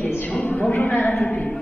Question. Bonjour RTP.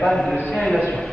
pas de ciel et la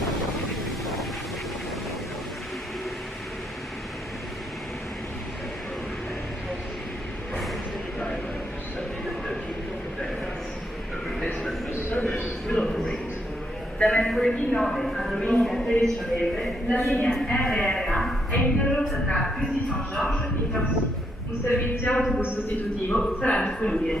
giovedì 9 a domenica 13 novembre, la linea RRA è interrotta tra Bussy-Saint-Georges e Torcy. Un servizio autobus sostitutivo sarà disponibile.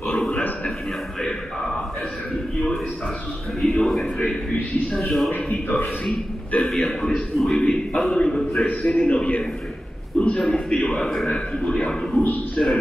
Oruras, la línea 3A, el servicio está suspendido entre Bussy Saint Georges y Torcy del miércoles 9 al domingo 13 de Un servizio alternativo de autobús será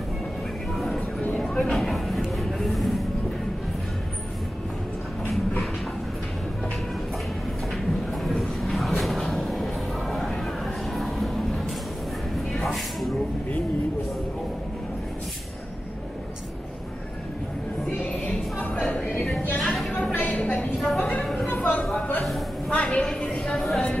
हाँ daily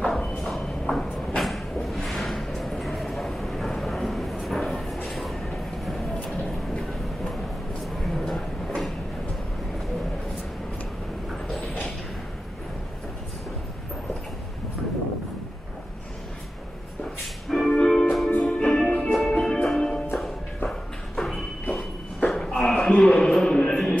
tous les de la ligne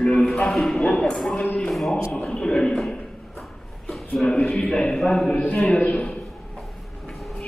le trafic reprend progressivement sur toute la ligne. Cela fait suite à une phase de signalisation.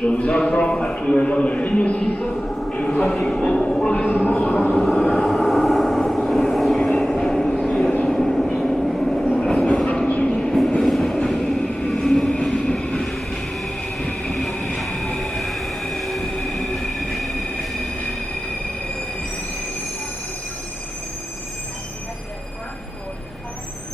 Je vous informe à tous les agents de la ligne 6 que le trafic reprend progressivement sur toute la ligne.